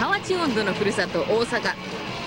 河内温度のふるさと大阪。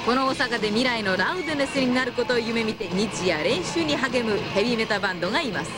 この大阪で未来のラウドネスになることを夢見て日夜練習に励むヘビメタバンドがいます。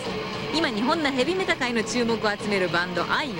今日本のヘビメタ界の注目を集めるバンドアイオン。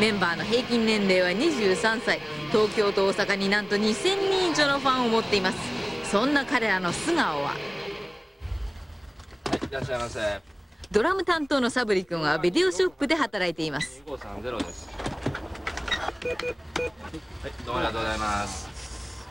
メンバーの平均年齢は23歳。東京と大阪になんと2000人以上のファンを持っています。そんな彼らの素顔は？はいいらっしゃいませ。ドラム担当のサブリ君はビデオショップで働いています。2530ですはい。どうもありがとうございます。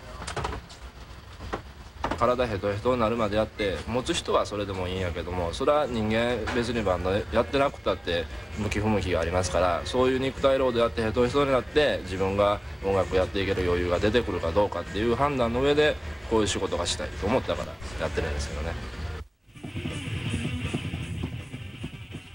体ヘトヘトになるまでやって持つ人はそれでもいいんやけどもそれは人間別にバンドやってなくたって向き不向きがありますからそういう肉体労働やってヘトヘトになって自分が音楽やっていける余裕が出てくるかどうかっていう判断の上でこういう仕事がしたいと思ったからやってるんですけどね。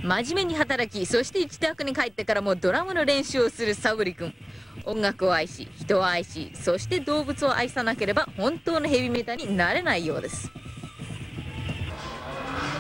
真面目に働きそして自宅に帰ってからもドラムの練習をするサブリ君。音楽を愛し人を愛しそして動物を愛さなければ本当のヘビメタになれないようです。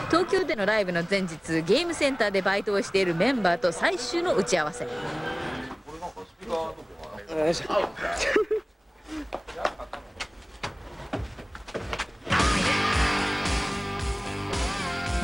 東京でのライブの前日ゲームセンターでバイトをしているメンバーと最終の打ち合わせ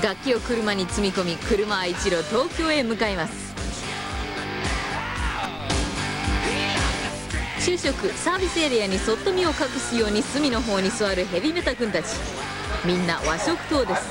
楽器を車に積み込み車は一路東京へ向かいます。就職サービスエリアにそっと身を隠すように隅の方に座るヘビメタ君たち。みんな和食党です。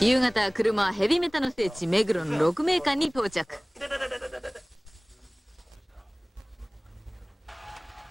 夕方車はヘビメタの聖地目黒の6名館に到着。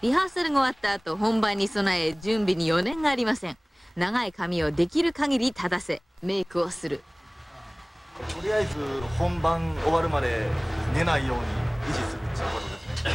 リハーサルが終わった後本番に備え準備に余念がありません。長い髪をできる限り立たせメイクをする。とりあえず本番終わるまで寝ないように維持するっていうことですね。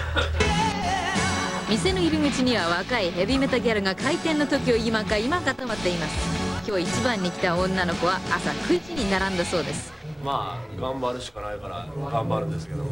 店の入り口には若いヘビメタギャルが開店の時を今か今固まっています。今日一番に来た女の子は朝9時に並んだそうです。まあ頑張るしかないから頑張るんですけど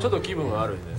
ちょっと気分が悪いんで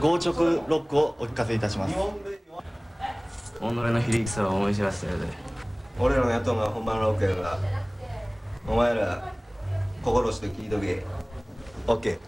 強直ロックをお聞かせいたします。己の非力さを思い知らせたようで俺らのやっとんが本番ロックやからお前ら心して聞いとけ。OK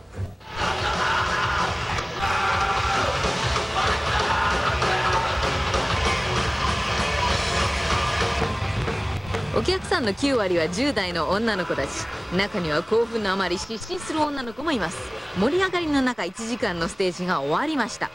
お客さんの9割は10代の女の子たち。中には興奮のあまり失神する女の子もいます。盛り上がりの中1時間のステージが終わりました。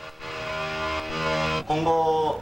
今後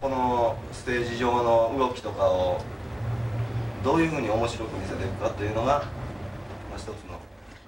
このステージ上の動きとかをどういうふうに面白く見せていくかというのが、一つの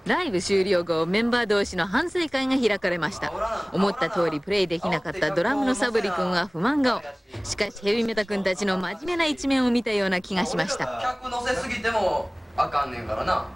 ライブ終了後メンバー同士の反省会が開かれました。思った通りプレイできなかったドラムのサブリ君は不満顔。しかしヘビメタ君たちの真面目な一面を見たような気がしました。客乗せすぎてもあかんねんからな。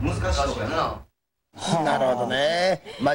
難しいとこやな。なるほどね。まあ